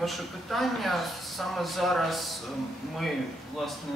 ваше питання. Саме зараз е, ми, власне,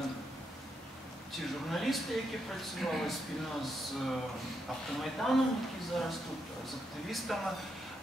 ті журналісти, які працювали спільно з е, Автомайданом, які зараз тут е, з активістами,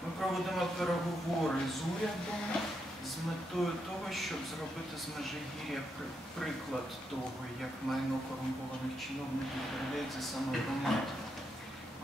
ми проводимо переговори з урядом з метою того, щоб зробити з Межигір'я при- приклад того, як майно корумпованих чиновників передається саме громаді.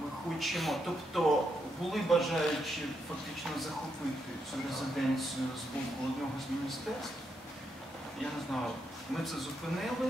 Ми хочемо, тобто були бажаючі фактично захопити цю резиденцію з боку одного з міністерств. Я не знаю, ми це зупинили.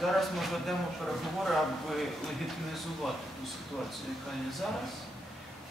Зараз ми ведемо переговори, аби легітимізувати ту ситуацію, яка є зараз.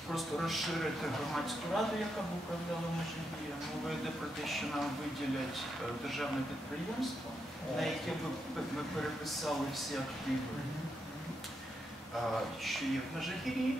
Просто розширити громадську раду, яка б управляла Межигір'ям. Мова йде про те, що нам виділять е, державне підприємство, на яке б ми переписали всі активи що є в Межигір'ї.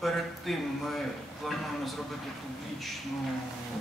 Перед тим ми плануємо зробити публічну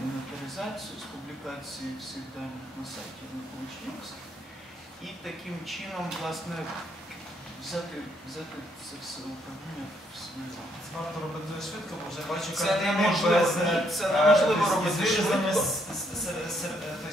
інвентаризацію з публікації всіх даних на сайті Янукович І таким чином, власне, взяти, взяти це все управління в. Це варто робити дуже швидко, бо вже бачу Це картини неможливо, без, це е, неможливо робити з швидко. з- е, тобто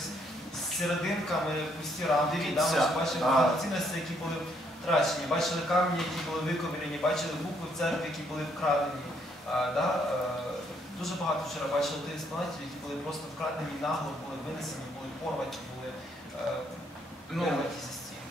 серединками пусті рамки, да, ми багато цінностей, які були втрачені, бачили камні, які були виковірені, бачили букви в церкві, які були вкрадені. А, да, е, дуже багато вчора бачили тих експонатів, які були просто вкрадені нагло, були винесені, були порваті, були е, Ну, зі стін.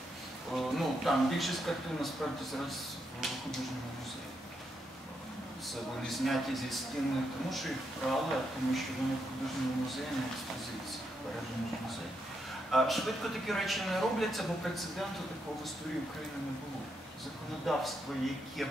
Ну, там більшість картин насправді зараз в художньому музеї. Це вони зняті зі стін не тому, що їх вкрали, а тому, що вони в художньому музеї на експозиції, в музей. А швидко такі речі не робляться, бо прецеденту такого в історії України не було. Законодавство, яке е,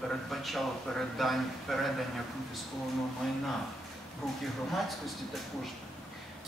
передбачало передань, передання конфіскованого майна в руки громадськості, також.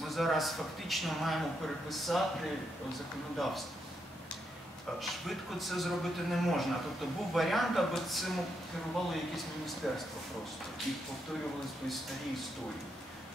Ми зараз фактично маємо переписати е, законодавство. Е, Швидко це зробити не можна. Тобто був варіант, аби цим керувало якесь міністерство просто і повторювались би старі історії.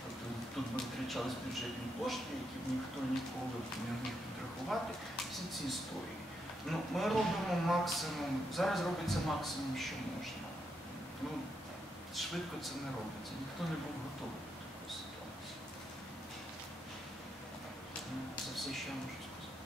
Тобто тут би витрачались бюджетні кошти, які б ніхто не міг підрахувати. Всі ці історії. Ну, ми робимо максимум, зараз робиться максимум, що можна. Ну, швидко це не робиться. Ніхто не був готовий до такої ситуації. Ну, Це все, що я можу сказати.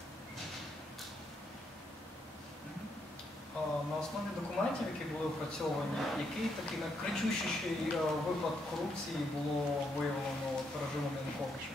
На основі документів, які були опрацьовані, який такий найкричущіший е, випадок корупції було виявлено режимом Януковича?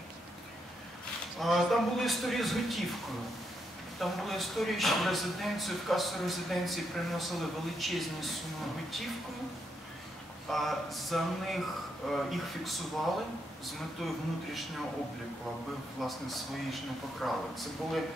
Там були історії з готівкою. Там були історії, що резиденцію, в касу резиденції приносили величезні суми готівкою, а за них е, їх фіксували з метою внутрішнього обліку, аби власне свої ж не покрали. Це були е,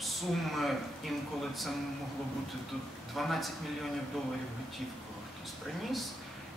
суми, інколи це могло бути до 12 мільйонів доларів готівкою хтось приніс.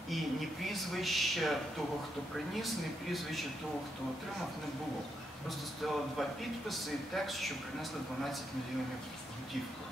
І ні прізвище того, хто приніс, ні прізвище того, хто отримав, не було. Просто стояло два підписи і текст, що принесли 12 мільйонів готівкою.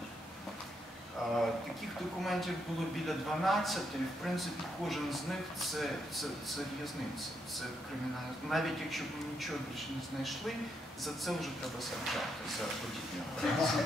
Таких документів було біля 12, і в принципі кожен з них це, це, це в'язниця, це кримінальне. Навіть якщо б ми нічого більше не знайшли, за це вже треба саджати за подібні операції.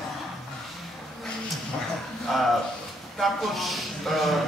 Також е,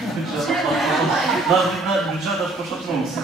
Бюджет наш. Бюджет- аж пошатнувся.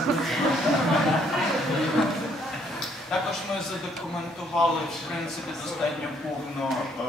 Також ми задокументували в принципі достатньо повно е,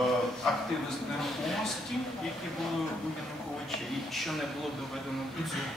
активи з нерухомості, які були у Януковича, і що не було доведено до цього.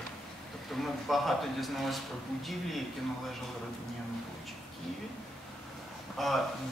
Тобто ми багато дізналися про будівлі, які належали родині Януковича в Києві.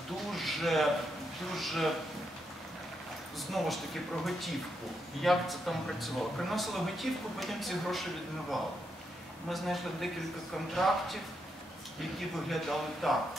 Дуже, дуже знову ж таки про готівку. Як це там працювало? Приносили готівку, потім ці гроші відмивали. Ми знайшли декілька контрактів, які виглядали так.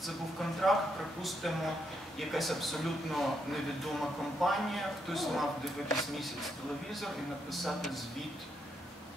Це був контракт, припустимо, якась абсолютно невідома компанія, хтось мав дивитись місяць телевізор і написати звіт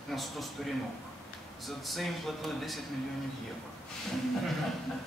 на 100 сторінок. За це їм платили 10 мільйонів євро.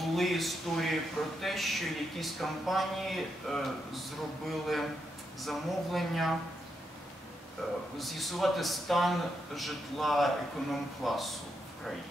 Були історії про те, що якісь компанії е, зробили замовлення е, з'ясувати стан житла економ-класу в країні.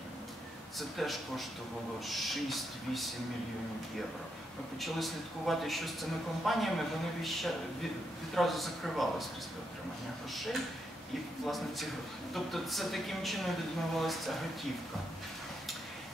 Це теж коштувало 6-8 мільйонів євро. Ми почали слідкувати, що з цими компаніями, вони відразу закривались після отримання грошей. І, власне, ці. Тобто це таким чином відмивалася ця Птахівка.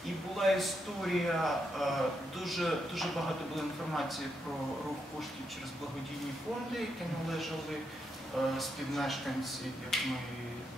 І була історія, е, дуже, дуже багато було інформації про рух коштів через благодійні фонди, які належали е, співмешканці, як ми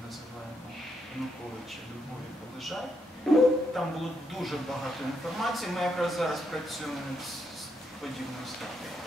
називаємо, Януковича Любові Полежай. Там було дуже багато інформації. Ми якраз зараз працюємо з подібною статтею.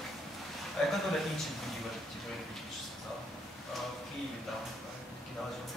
А яка доля інших будівель, ті, про які тільки що сказав? В Києві там, е, які.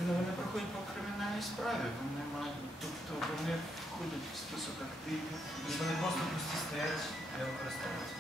Ну, вони проходять по кримінальній справі, вони мають, тобто вони входять в список активів. Тобто вони просто пусті стоять, не використовуються.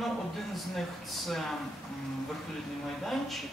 Ну, один з них це вертолітний майданчик.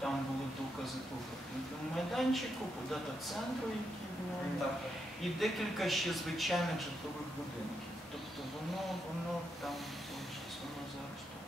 Там були докази по вертолітному майданчику, по дата-центру, який в ньому. Так. І декілька ще звичайних житлових будинків. Тобто воно, воно там залишилось, воно зараз тут.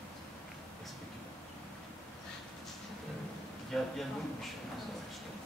Я. Я, я думаю, що воно зараз тут.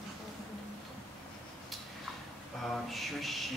Що ще?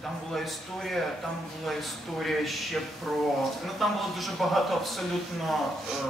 Там була історія, там була історія ще про. Ну там було дуже багато абсолютно е,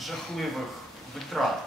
жахливих витрат.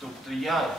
Тобто я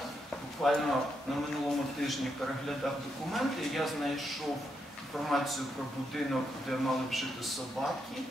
буквально на минулому тижні переглядав документи, я знайшов інформацію про будинок, де мали б жити собаки,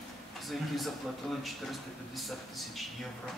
за які заплатили 450 тисяч євро.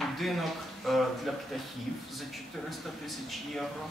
Будинок е, для птахів за 400 тисяч євро.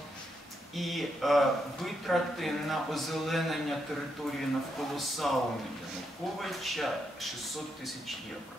І е, витрати на озеленення території навколо сауни Януковича 600 тисяч євро.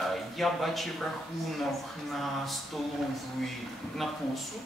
Е, Я бачив рахунок на столовий на посуд.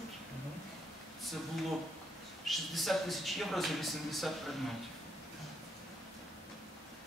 Це було 60 тисяч євро за 80 предметів.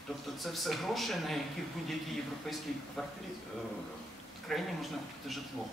Тобто це все гроші, на які в будь-якій європейській квартирі е, країні можна купити житло.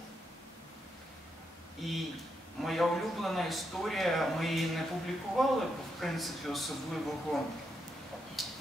І моя улюблена історія, ми її не публікували, бо в принципі особливого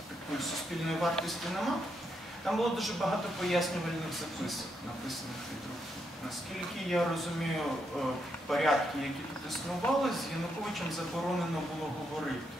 такої суспільної вартості нема. Там було дуже багато пояснювальних записок, написаних від руки. Наскільки я розумію, е, порядки, які тут існували, з Януковичем заборонено було говорити.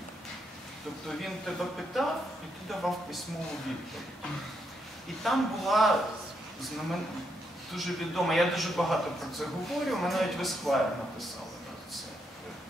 Тобто він тебе питав, і ти давав письмову відповідь. І там була знамен... дуже відома, я дуже багато про це говорю, ми навіть в Esquire написали про це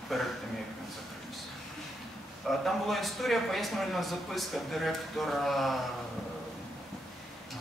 перед тим, як він закрився. Там була історія, пояснювальна записка директора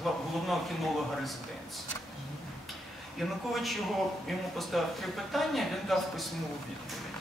е, головного кінолога резиденції. Янукович його, йому поставив три питання, він дав письмову відповідь.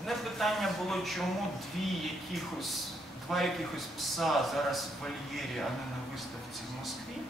Одне питання було, чому дві якихось, два якихось пса зараз в вольєрі, а не на виставці в Москві.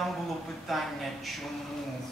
Там було питання, чому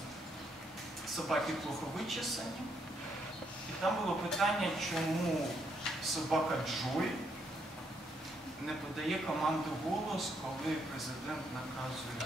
собаки плохо вичесані. І там було питання, чому собака Джой не подає команду голос, коли президент наказує.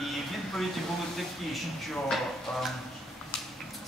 І відповіді були такі, що е,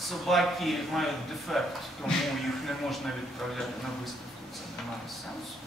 собаки мають дефект, тому їх не можна відправляти на виставку, це не має сенсу.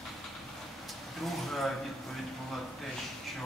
Друга відповідь була те, що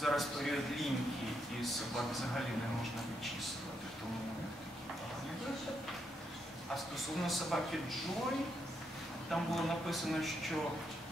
зараз період ліньки і собак взагалі не можна вичісувати, тому такий поганий вигляд. А стосовно собаки Джой, там було написано, що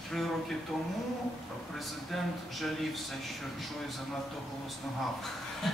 три роки тому президент жалівся, що Джой занадто голосно гавкає.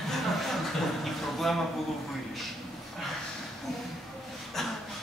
І проблема була вирішена.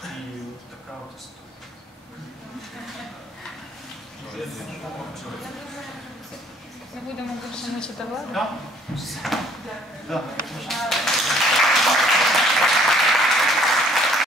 І от така от історія. Да? Да.